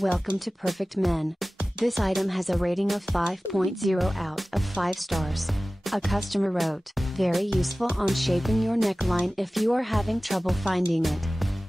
Welcome to Perfect Men. This item has a rating of 5.0 out of 5 stars. A customer wrote, very useful on shaping your neckline if you are having trouble finding it.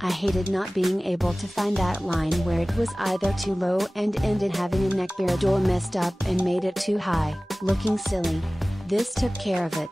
I hated not being able to find that line where it was either too low and ended having a neck beard or messed up and made it too high, looking silly. This took care of it.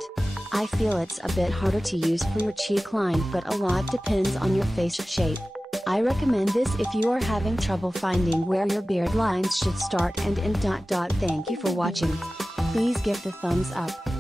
I feel it's a bit harder to use for your cheek line but a lot depends on your face shape. I recommend this if you are having trouble finding where your beard lines should start and end. Thank you for watching. Please give the thumbs up.